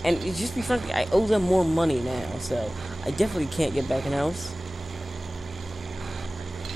And just be frankly, I owe them more money now, so I definitely can't get back in the house.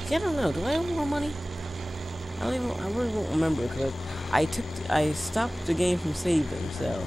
I don't know. Do I owe more money? I don't even. I really won't remember because I, took. I stopped the game from saving, so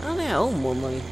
I don't think I owe more money.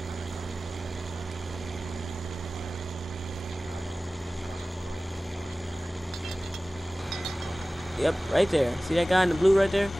Yep, right there. See that guy in the blue right there?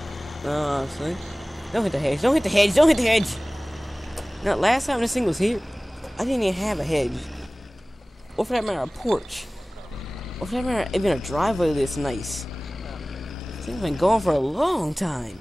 Uh, no, honestly. Don't hit the hedge. Don't hit the hedge. Don't hit the hedge. Now, last time this thing was here, I didn't even have a hedge. Or for that matter, a porch. Or matter, even a driveway this nice. This thing's been going for a long time.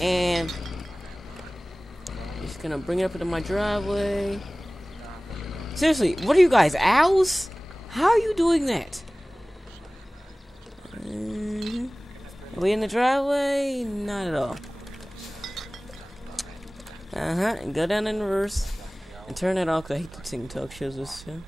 And just gonna bring it up into my driveway. Seriously, what are you guys, owls? How are you doing that? Mhm. Are we in the driveway? Not at all. Uh huh. And go down in reverse. And turn it off because I hate the Talk shows this show.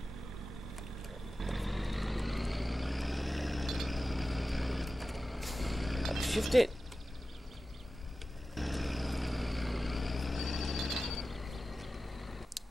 Shift it.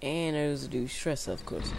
And was do stress, of course.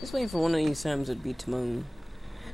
Just waiting for one of these times would be Timon.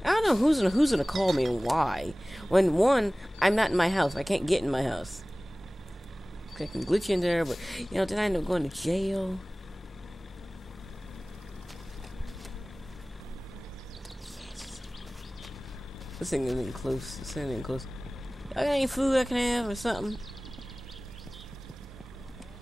I don't know who's gonna who's gonna call me and why. When one, I'm not in my house. I can't get in my house. I can glitch in there, but you know, then I end up going to jail. This thing isn't close. This thing isn't close. I got any food I can have or something?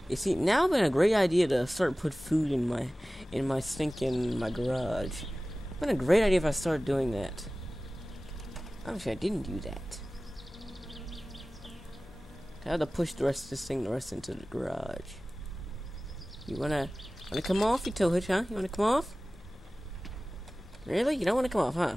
You see, now been a great idea to start put food in my in my sink stinking my garage. Been a great idea if I start doing that. Obviously, I didn't do that. I had to push the rest of this thing the rest into the garage. You wanna wanna come off, you towhitch, huh? You wanna come off? Really? You don't wanna come off, huh?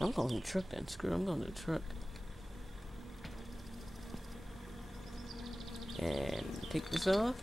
I'm going to the truck then. Screw I'm going to the truck. And take this off.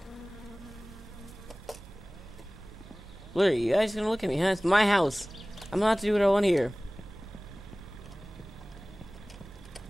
What are you guys gonna look at me, huh? It's my house. I'm allowed to do what I want here.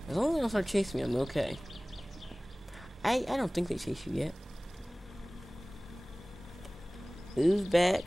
As long as they don't start chasing me, I'm okay. I I don't think they chase you yet. Who's back?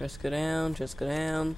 Press go down, just go down.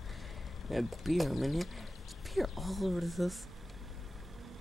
I have beer in here. There's beer all over this.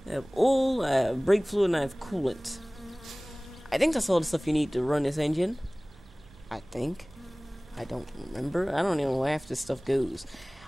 I have oil, I have brake fluid, and I have coolant. I think that's all the stuff you need to run this engine. I think. I don't remember. I don't even know where half this stuff goes.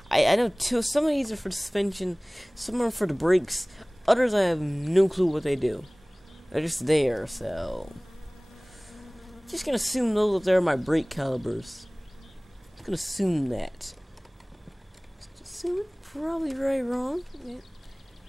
I, I know two, some of these are for suspension, some are for the brakes, others I have no clue what they do. They're just there, so. Just gonna assume those up there are my brake calibers. I'm just gonna assume that. Just assume it. Probably very wrong. Yeah.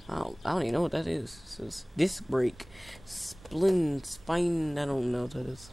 I don't, I don't even know what that is. It says disc brake, splin, spine. I don't know what that is.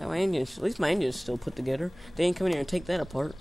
Oh, my engine, at least my engine's still put together. They ain't coming here and take that apart.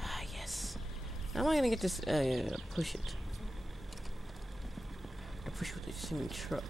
Ah, yes. How am I gonna get this? Uh, push it. I push it with this human truck.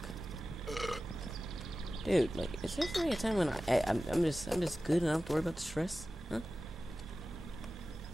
Dude, like, is there really a time when I, I I'm, I'm just, I'm just good and I don't have to worry about the stress? Huh?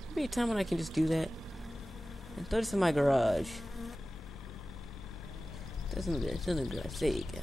There be a time when I can just do that. And throw this in my garage. Doesn't it doesn't good. There you go.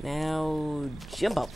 Now jump up.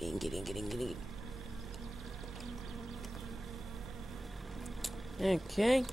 Get in, get in, get in, get in. Okay.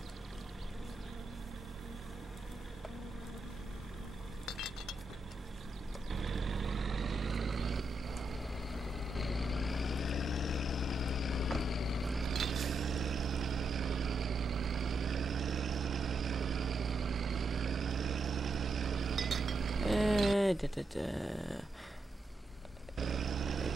Uh, da, da, da.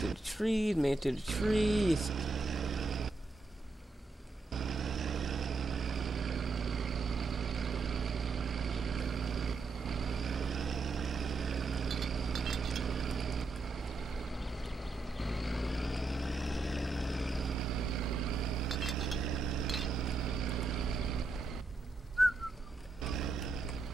To the tree, made to the trees.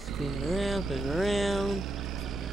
Spin around, spin around.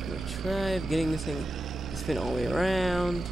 We'll try getting this thing to spin all the way around.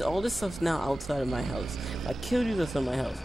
Now all this stuff's now outside of my house. I killed you, that's in my house.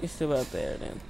You're still out there then.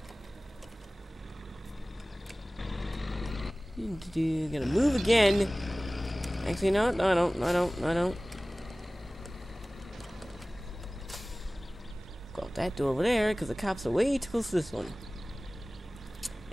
You're Gonna move again. Actually, no, no, I don't, no, I don't, no, I don't. Go out that door over there, because the cops are way too close to this one.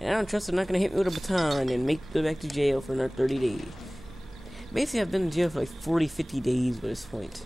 And I don't trust they're not gonna hit me with a baton and make me go back to jail for another 30 days. Basically, I've been in jail for like 40, 50 days by this point.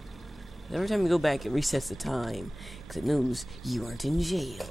Every time you go back, it resets the time, because it knows you aren't in jail.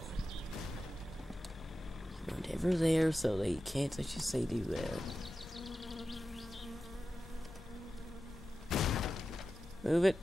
You're never there, so they can't let you say do that. Move it.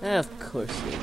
Of course you.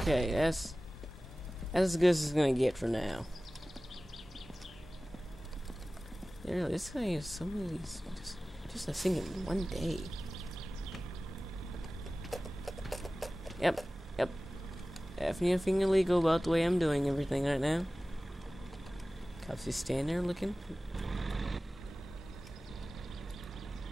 Okay, that's as good as it's gonna get for now. Yeah, this guy has some of these just just a thing in one day. Yep, yep. Definitely nothing illegal about the way I'm doing everything right now. Cops just stand there looking.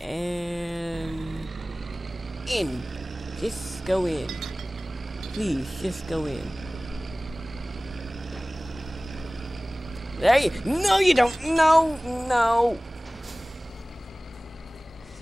And in. Just go in. Please, just go in. There you. No, you don't. No, no.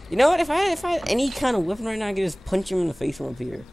You know what? If I if I had any kind of weapon right now, I could just punch him in the face from up here.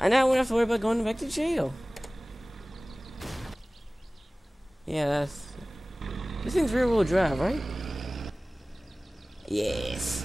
I now wouldn't have to worry about going back to jail. Yeah, that's. This thing's rear wheel drive, right? Yes.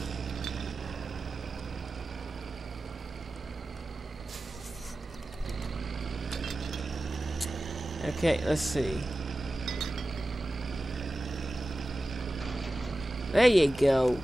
Okay, let's see. There you go.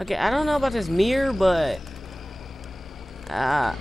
Okay, I don't know about this mirror, but... Ah.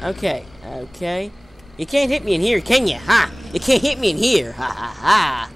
Uh, okay, okay. You can't hit me in here, can you? Ha! You can't hit me in here! Ha ha ha!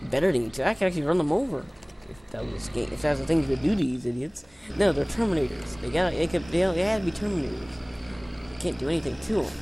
Better than you. I can actually run them over. If that was game, if that's the thing to do to these idiots. No, they're Terminators. They gotta, they, could, they, they had to be Terminators. You can't do anything to them.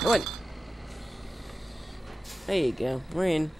Come on. There you go. We're in.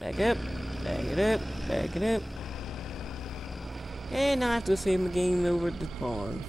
Back up. Back it up. Back it up. And I have to save my game over at the barn.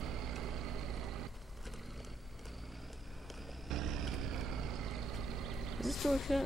This shut?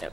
Yep.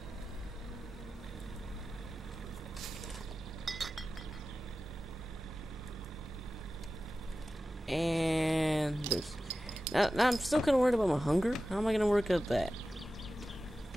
And there's now, now I'm still kind of worried about my hunger. How am I gonna work out that?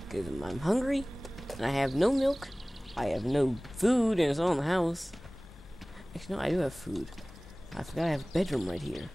Because I'm hungry, and I have no milk. I have no food, and it's all in the house. Actually, no, I do have food. I forgot I have a bedroom right here.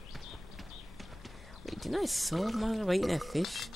Wait, didn't I solve my by eating that fish?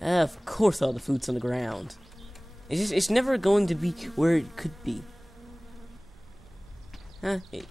Uh, of course all the food's on the ground. It's just, it's never going to be where it could be. Huh? It,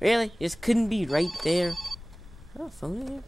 really? It just couldn't be right there? Oh, phone here?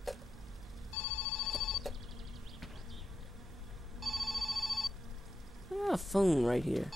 Oh, phone right here.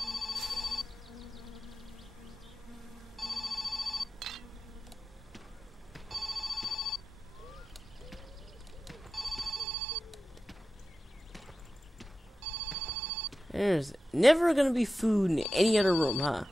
There's never gonna be food in any other room, huh?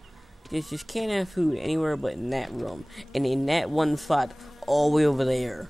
Just, just can't have food anywhere but in that room. And in that one spot, all the way over there.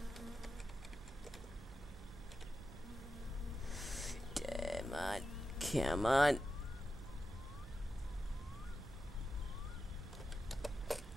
Come on. Come on.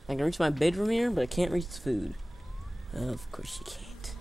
I can reach my bedroom here, but I can't reach the food. of course you can't.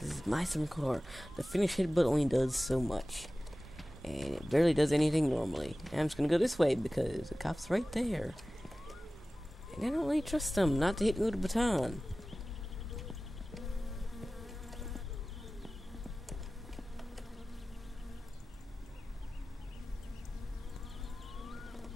This is My Summer Car. The finish hit button only does so much and it barely does anything normally. And I'm just gonna go this way because the cop's right there. And I don't really trust them not to hit me with a baton.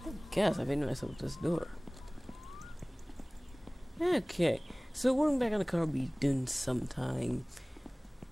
I guess I've hit myself with this door. Okay, so working back on the car will be done sometime.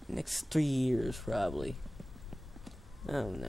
Next three years, probably. Oh no.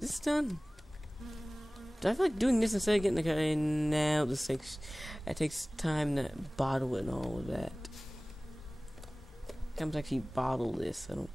Is this done? Do I feel like doing this instead of getting the guy now? This takes it takes time to bottle it and all of that. I'm actually bottle this. I don't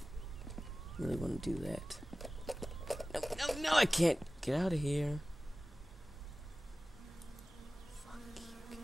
really want to do that. No, no, no! I can't get out of here. Fuck you,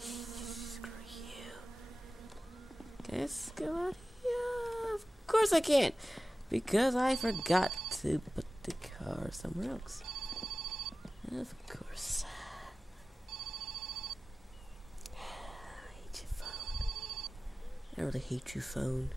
Screw you. I go out here? Of course I can't. Because I forgot to put the car somewhere else. Of course. I hate your phone. I really hate your phone.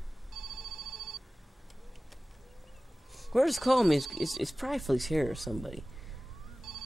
Where's calling me? It's, it's, it's probably Fleetari or somebody.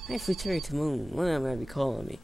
Hey, Terry to Moon. One of them might be calling me.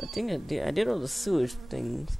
I think I did, I did all the sewage things.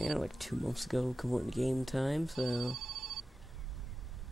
You know, like two months ago, converting game time, so...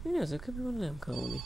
Who knows, it could be one of them calling me.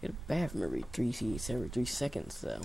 Get a bathroom every three every three seconds, though.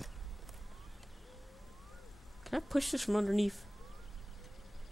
Can I push this from underneath?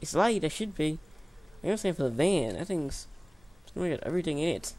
It's light, I should be. I'm saying for the van, that thing's... It's got everything in it.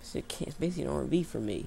It's basically an R&B for me.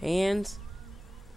Hands.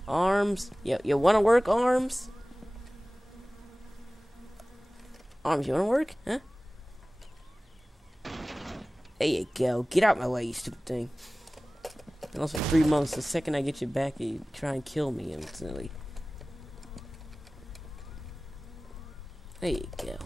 Arms. You, you want to work, arms? Arms, you want to work? Huh? There you go. Get out my way, you stupid thing. And also, three months, the second I get you back, you try and kill me instantly. There you go.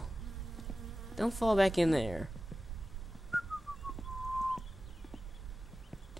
Don't fall back in there.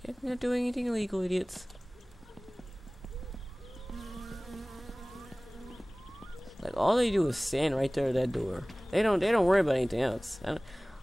You're not doing anything illegal, idiots. Like all they do is stand right there at that door. They don't. They don't worry about anything else.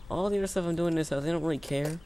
all the other stuff I'm doing in this house, they don't really care.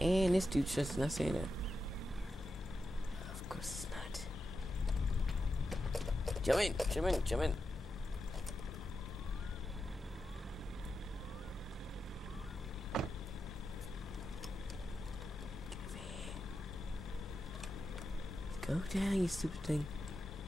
And this dude's just not saying that. Of course it's not. Jump in, jump in, jump in. Go down, you stupid thing.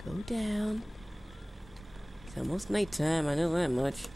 Go down. It's almost nighttime, I know that much.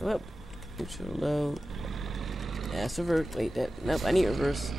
Go up. Neutral low. That's reverse. Wait, that. Nope, I need reverse.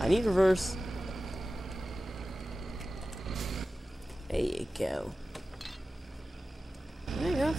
I need reverse. There you go. There you go.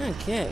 Okay.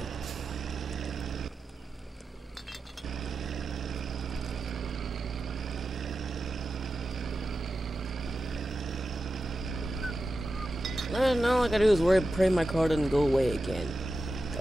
All I gotta do is worry, pray my car doesn't go away again.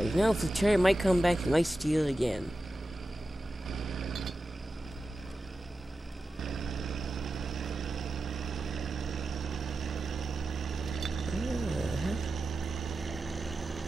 You know, if the cherry might come back, he might steal again.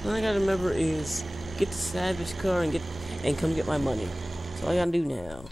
All I gotta remember is get the savage car and get and come get my money. That's all I gotta do now.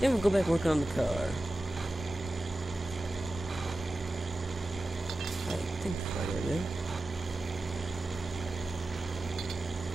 Then we'll go back working on the car. think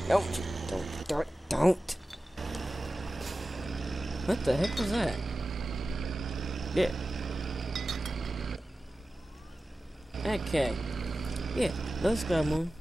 Don't, don't, don't, don't. What the heck was that? Yeah. Okay. Yeah, let's go, Moon.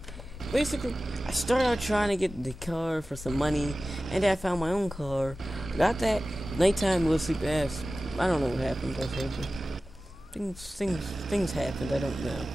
Basically, I started out trying to get the car for some money, and I found my own car. Got that. Nighttime was sleep ass. I don't know what happened. I Things, things, things happened. I don't know.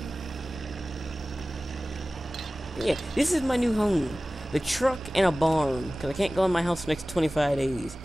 Yeah, this is my new home. The truck and a barn. Because I can't go in my house for next 25 days.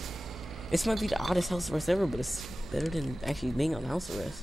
This might be the oddest house arrest ever, but it's better than actually being on house arrest.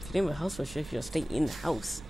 If you're doing a house arrest, you should stay in the house.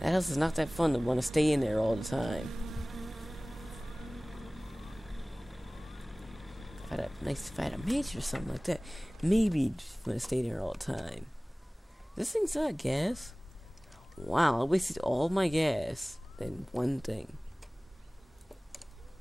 That house is not that fun to want to stay in there all the time. If I had a nice, had a mansion or something like that, maybe want to stay there all the time. This thing's not gas. Wow, I wasted all my gas than one thing.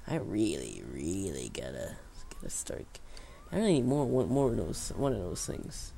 I really, really gotta gotta start. I really need more one more of those one of those things.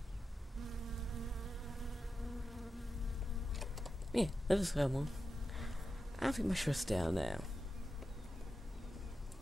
Yeah, let us go one. I'll my shirts down now.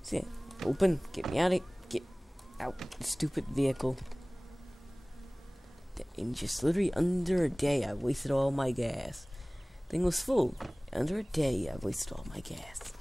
See, open, get me out of get out, stupid vehicle. In just literally under a day, I wasted all my gas. Thing was full. Under a day, I wasted all my gas.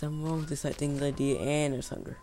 Something wrong with this I think idea and there's hunger.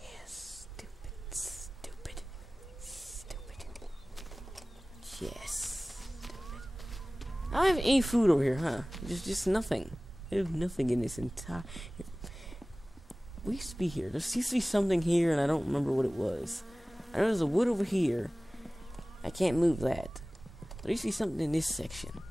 Yes, stupid, stupid, stupid. Yes, stupid. I don't have any food over here, huh? Just, just nothing. I have nothing in this entire. We used to be here. There used to be something here, and I don't remember what it was. I know there's a wood over here. I can't move that. There used to be something in this section.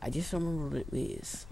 I just don't remember what it is.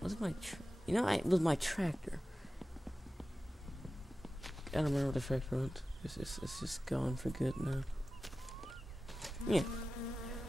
Was my you know I it was my tractor. I don't remember what the tractor went. It's just it's just gone for good now. Yeah.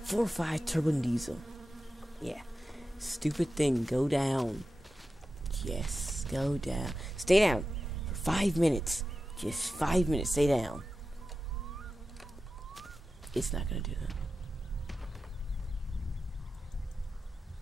Four or five turbo diesel. Yeah. Stupid thing, go down. Yes, go down. Stay down for five minutes. Just five minutes. Stay down. It's not gonna do that.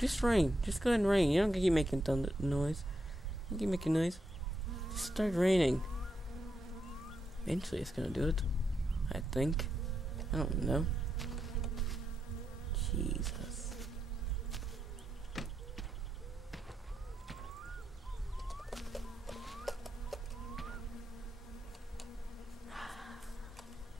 Just rain. Just go ahead and rain. You don't keep making thunder noise. You keep making noise. Just start raining. Eventually it's gonna do it. I think. I don't know. Jesus.